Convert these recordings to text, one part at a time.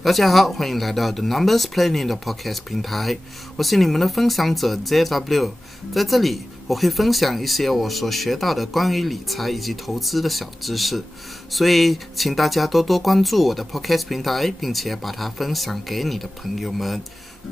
大家好，欢迎来到 The Numbers Planning 的 Podcast 平台，我是你们的分享者 JW，在这里我会分享一些我所学到的关于理财以及投资的小知识，所以请大家多多关注我的 Podcast 平台，并且把它分享给你的朋友们。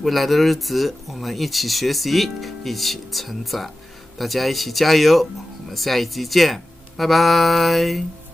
未来的日子，我们一起学习，一起成长，大家一起加油！我们下一集见，拜拜。